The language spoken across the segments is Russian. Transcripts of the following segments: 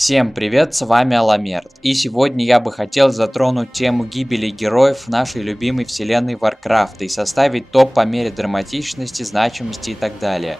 Всем привет, с вами Аламерт, и сегодня я бы хотел затронуть тему гибели героев нашей любимой вселенной Варкрафта и составить топ по мере драматичности, значимости и так далее.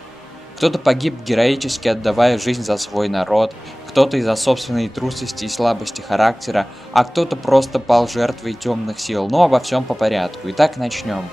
Кто-то погиб героически отдавая жизнь за свой народ, кто-то из-за собственной трусости и слабости характера, а кто-то просто пал жертвой темных сил, но обо всем по порядку. Итак, начнем.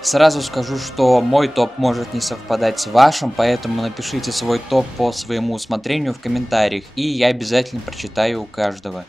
Сразу скажу, что мой топ может не совпадать с вашим, поэтому напишите свой топ по своему усмотрению в комментариях, и я обязательно прочитаю у каждого.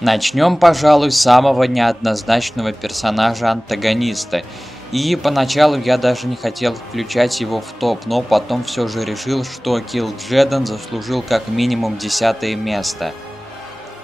Начнем, пожалуй, с самого неоднозначного персонажа-антагониста. И поначалу я даже не хотел включать его в топ, но потом все же решил, что Килл Джедан заслужил как минимум десятое место –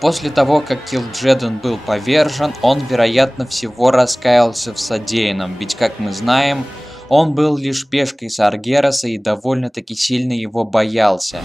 После того, как Килджеден был повержен, он, вероятно всего, раскаялся в содеянном, ведь, как мы знаем, он был лишь пешкой Саргераса и довольно-таки сильно его боялся.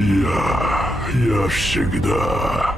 Я... я всегда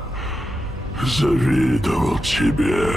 завидовал тебе.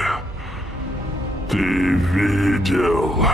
Ты видел,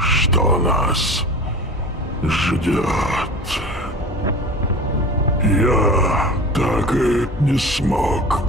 что нас ждет. Я так и не смог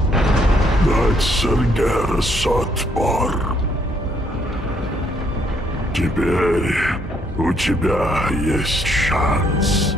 дать Сергерсу отпор. Теперь у тебя есть шанс.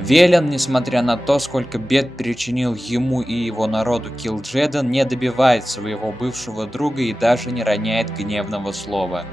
Велен, несмотря на то, сколько бед причинил ему и его народу Килджедан, не добивает своего бывшего друга и даже не роняет гневного слова.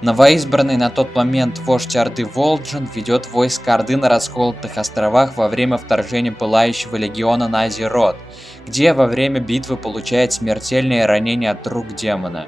Новоизбранный на тот момент вождь Орды Волджин ведет войско Орды на расколотых островах во время вторжения Пылающего Легиона на Азерот, где во время битвы получает смертельные ранения от рук демона.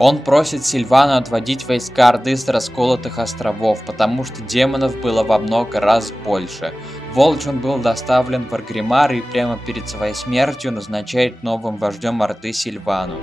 Он просит Сильвану отводить войска Орды с расколотых островов, потому что демонов было во много раз больше. Волджин был доставлен в Аргримар и прямо перед своей смертью назначает новым вождем Орды Сильвану.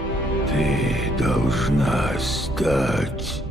Ты должна стать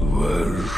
вождем.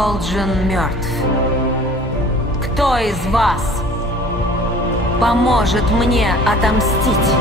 Волджин мертв. Кто из вас поможет мне отомстить?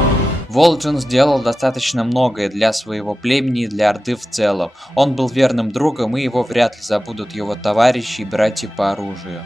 Волджин сделал достаточно многое для своего племени и для Орды в целом. Он был верным другом, и его вряд ли забудут его товарищи и братья по оружию.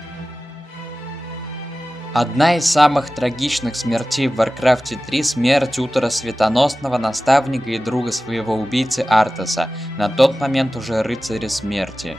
Одна из самых трагичных смертей в Warcraft 3 – смерть Утора Светоносного, наставника и друга своего убийцы Артаса, на тот момент уже рыцаря смерти.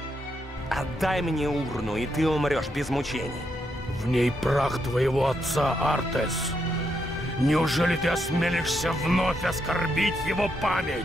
Отдай мне урну, и ты умрешь без мучений. В ней прах твоего отца, Артес. Неужели ты осмелишься вновь оскорбить его память?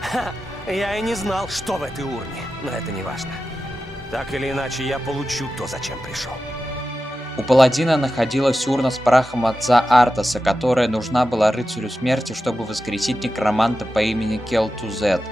Ха! Я и не знал, что в этой урне, но это не важно. Так или иначе, я получу то, зачем пришел. У паладина находилась урна с прахом отца Артаса, которая нужна была рыцарю смерти, чтобы воскресить некроманта по имени Келтузет.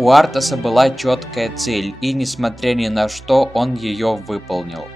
У Артаса была четкая цель, и несмотря ни на что, он ее выполнил.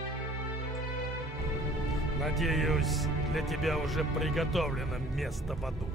Надеюсь, для тебя уже приготовлено место в аду.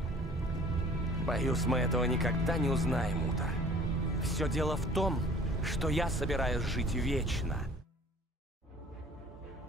Боюсь, мы этого никогда не узнаем, Утор. Все дело в том, что я собираюсь жить вечно.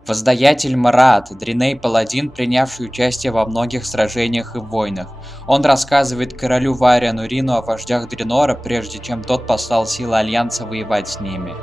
Воздаятель Марат, Дриней Паладин, принявший участие во многих сражениях и войнах. Он рассказывает королю Вариану Рину о вождях Дренора, прежде чем тот послал силы Альянса воевать с ними.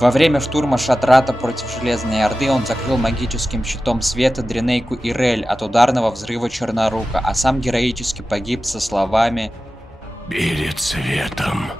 Во время штурма Шатрата против Железной Орды он закрыл магическим щитом света Дринейку Ирель от ударного взрыва Чернорука, а сам героически погиб со словами «Перед светом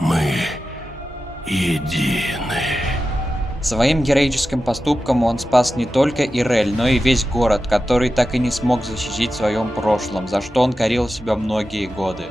мы едины». Своим героическим поступком он спас не только Ирель, но и весь город, который так и не смог защитить в своем прошлом, за что он корил себя многие годы.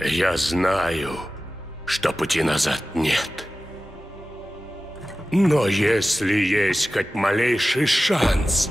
Я знаю, что пути назад нет. Но если есть хоть малейший шанс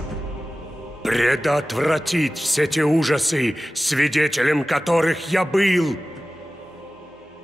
предотвратить все те ужасы, свидетелем которых я был,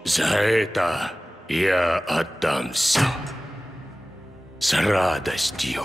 за это я отдам все. С радостью.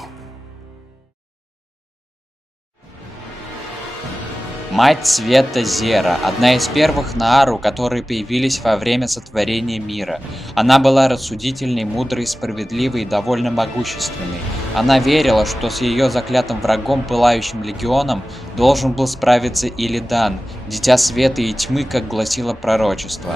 Мать Света Зера, одна из первых Наару, которые появились во время сотворения мира. Она была рассудительной, мудрой, справедливой и довольно могущественной. Она верила, что с ее заклятым врагом, пылающим легионом, должен был справиться Илидан, дитя света и тьмы, как гласило пророчество.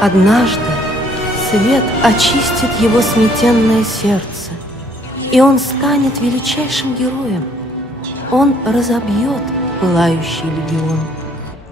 Однажды свет очистит его сметенное сердце, и он станет величайшим героем. Он разобьет Пылающий легион.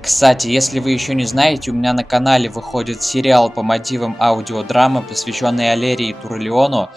Кстати, если вы еще не знаете, у меня на канале выходит сериал по мотивам аудиодрамы, посвященный Алерии Турлеону,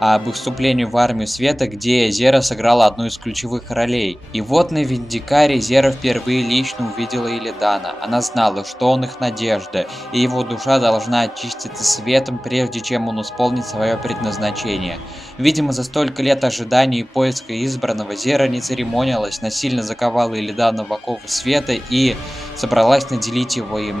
об их вступлении в армию света, где Зера сыграла одну из ключевых ролей. И вот на Виндикаре Зера впервые лично увидела Илидана. Она знала, что он их надежда, и его душа должна очиститься светом, прежде чем он исполнит свое предназначение. Видимо, за столько лет ожидания и поиска избранного Зера не церемонилась, насильно заковала Илидана в оковы света и собралась наделить его им,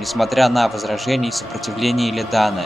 несмотря на возражения и сопротивление Илидана.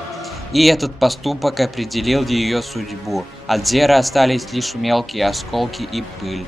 И этот поступок определил ее судьбу. От Зера остались лишь мелкие осколки и пыль.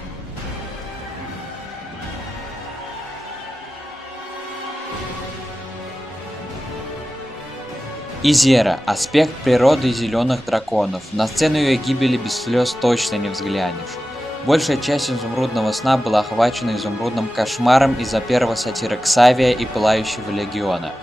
Изера – аспект природы зеленых драконов. На сцену ее гибели без слез точно не взглянешь. Большая часть изумрудного сна была охвачена изумрудным кошмаром из-за первого сатира Ксавия и Пылающего Легиона.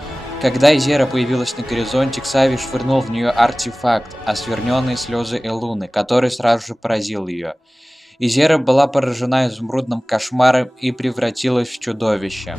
Когда Изера появилась на горизонте, Ксави швырнул в нее артефакт, осверненные слезы Элуны, который сразу же поразил ее. Изера была поражена изумрудным кошмаром и превратилась в чудовище.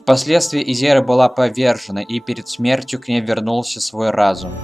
Впоследствии Изера была повержена, и перед смертью к ней вернулся свой разум.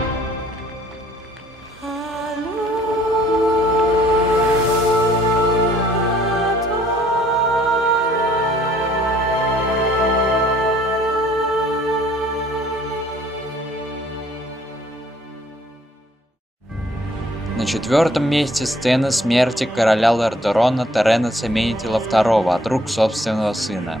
Четвертом месте сцены смерти короля Лордерона Терена Семенитила II от рук собственного сына.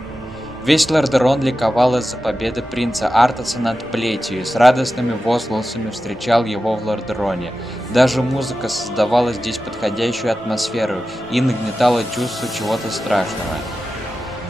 Весь Лордерон ликовал из-за победы принца Артаса над Плетью и с радостными возгласами встречал его в Лордероне. Даже музыка создавала здесь подходящую атмосферу и нагнетала чувство чего-то страшного.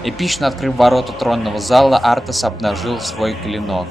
Эпично открыв ворота тронного зала, Артас обнажил свой клинок.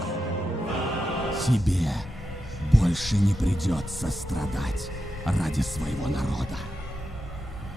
Тебе больше не придется страдать ради своего народа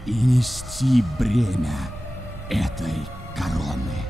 и нести бремя этой короны.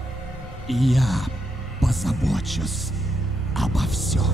Я позабочусь обо всем.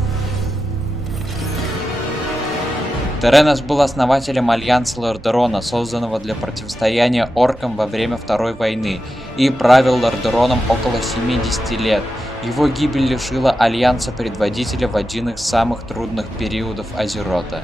Теренос был основателем Альянса Лордерона, созданного для противостояния оркам во время Второй войны, и правил Лордероном около 70 лет. Его гибель лишила Альянса предводителя в один из самых трудных периодов Азерота.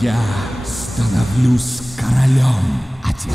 Я становлюсь королем, отец.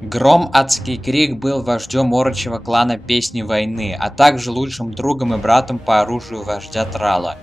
Гром Адский Крик был вождем орочего клана Песни Войны, а также лучшим другом и братом по оружию вождя Трала.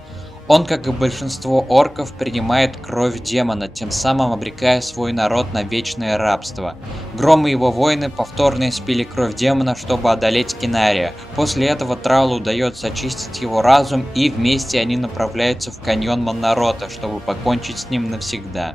Он, как и большинство орков, принимает кровь демона, тем самым обрекая свой народ на вечное рабство. Гром и его воины повторно испили кровь демона, чтобы одолеть Кинария. После этого Траулу удается очистить его разум, и вместе они направляются в каньон Монорота, чтобы покончить с ним навсегда.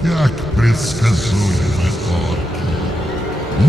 Как предсказуемо восторге.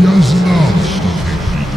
Я знал, что ты.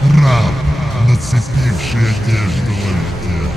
Раб, нацепивший одежду вождя.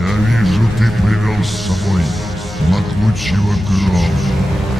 Я вижу, ты привел с собой могучего грома.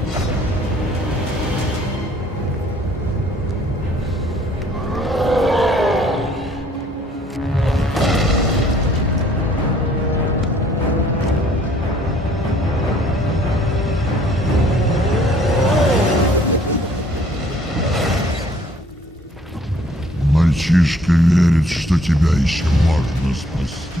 Мальчишка верит, что тебя еще можно спасти.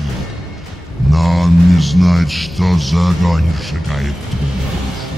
Но он не знает, что за огонь сжигает твою душу.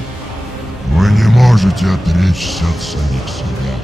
Вы не можете отречься от самих себя.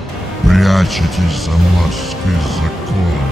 Прячетесь за маской закона.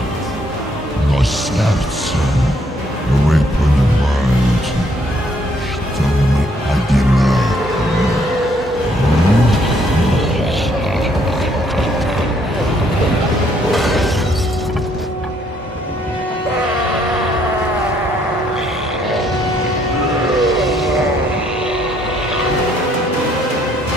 Но сердцем вы понимаете,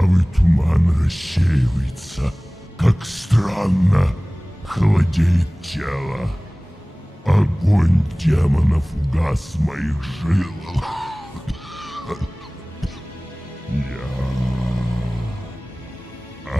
кровавый туман рассеивается, как странно холодеет тело. Огонь демонов угас в моих жилах. Я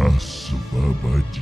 освободился.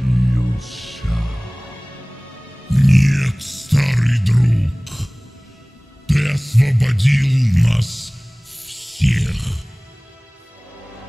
Нет, старый друг, ты освободил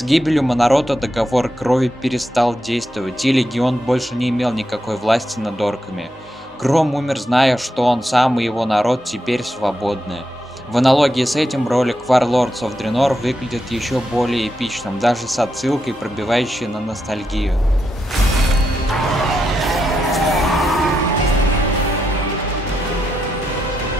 С гибелью Монорота договор крови перестал действовать, и Легион больше не имел никакой власти над орками. Гром умер, зная, что он сам и его народ теперь свободны. В аналогии с этим ролик Warlords of Draenor выглядит еще более эпичным, даже с отсылкой, пробивающей на ностальгию.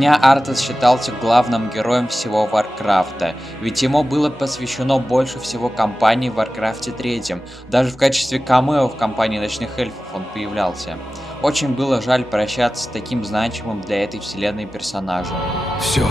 Меня Артас считался главным героем всего Варкрафта, ведь ему было посвящено больше всего кампании в Варкрафте 3. Даже в качестве камео в кампании Ночных Эльфов он появлялся. Очень было жаль прощаться с таким значимым для этой вселенной персонажем. Все.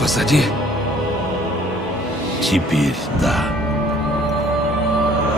Позади? Теперь да.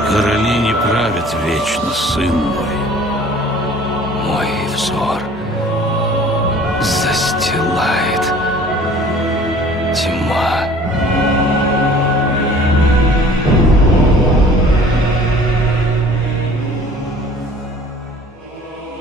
Короли не правят вечно, сын мой. Мой взор застилает тьма.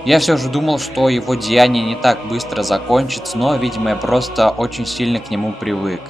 Я все же думал, что его деяние не так быстро закончится, но, видимо, я просто очень сильно к нему привык.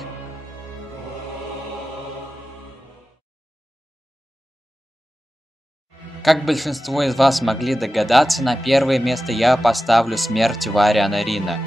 Как большинство из вас могли догадаться, на первое место я поставлю смерть Вариана Рина.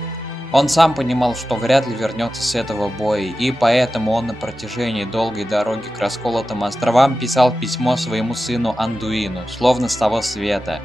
Он сам понимал, что вряд ли вернется с этого боя, и поэтому он на протяжении долгой дороги к расколотым островам писал письмо своему сыну Андуину, словно с того света.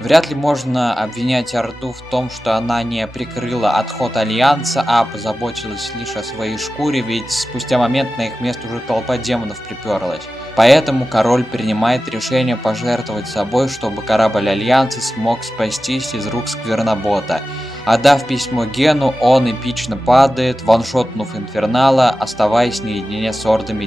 Вряд ли можно обвинять Орду в том, что она не прикрыла отход Альянса, а позаботилась лишь о своей шкуре, ведь спустя момент на их место уже толпа демонов приперлась. Поэтому король принимает решение пожертвовать собой, чтобы корабль Альянса смог спастись из рук Сквернобота. Отдав письмо Гену, он эпично падает, ваншотнув Инфернала, оставаясь наедине с ордами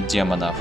демонов.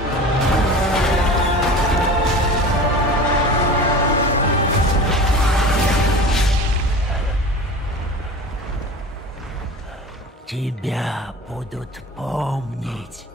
Тебя будут помнить,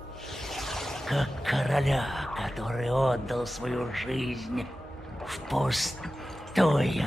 как короля, который отдал свою жизнь впустую.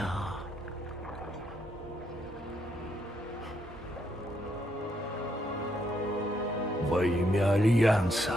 Во имя Альянса.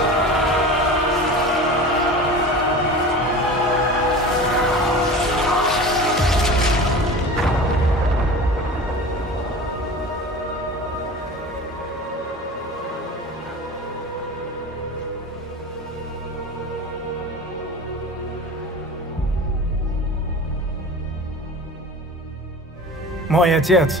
Мой отец,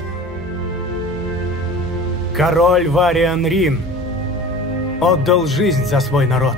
король Вариан Рин, отдал жизнь за свой народ.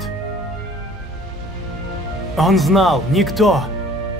Он знал, никто,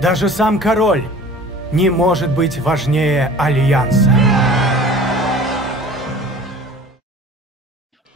даже сам король, не может быть важнее Альянса.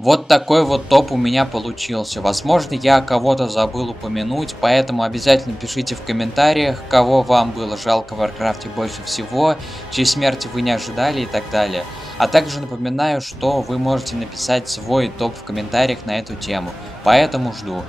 Вот такой вот топ у меня получился. Возможно, я кого-то забыл упомянуть, поэтому обязательно пишите в комментариях, кого вам было жалко в Варкрафте больше всего, чьей смерти вы не ожидали и так далее. А также напоминаю, что вы можете написать свой топ в комментариях на эту тему, поэтому жду.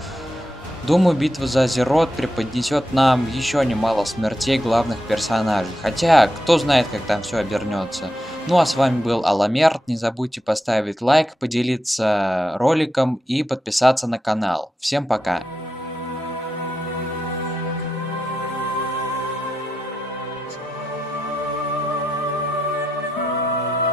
Думаю, битва за Азерот преподнесет нам еще немало смертей главных персонажей. Хотя, кто знает, как там все обернется. Ну а с вами был Аламерт. Не забудьте поставить лайк, поделиться роликом и подписаться на канал. Всем пока!